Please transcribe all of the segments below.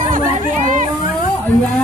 ayo. Iya.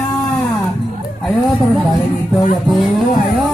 Ayo terus balik itu ya Bu. Ayo.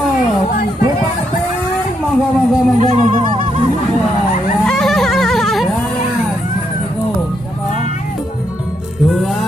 Bu Parten, monggo monggo monggo monggo. Ya. Dua,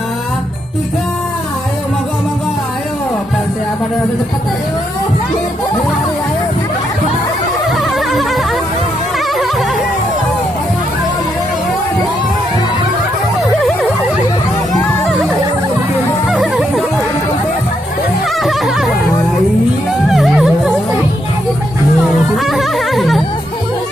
tiga. Ayo monggo monggo. Ayo. Persiapan dengan cepat ayo. Ayo ayo ayo.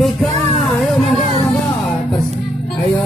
Tiga. Ayo monggo monggo. Ayo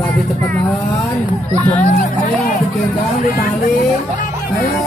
rapi cepat. Ujung, ayo digendong, ditali. Ayo,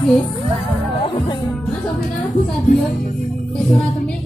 Nggih. Masuk final Bu Sadio. Nek surat temen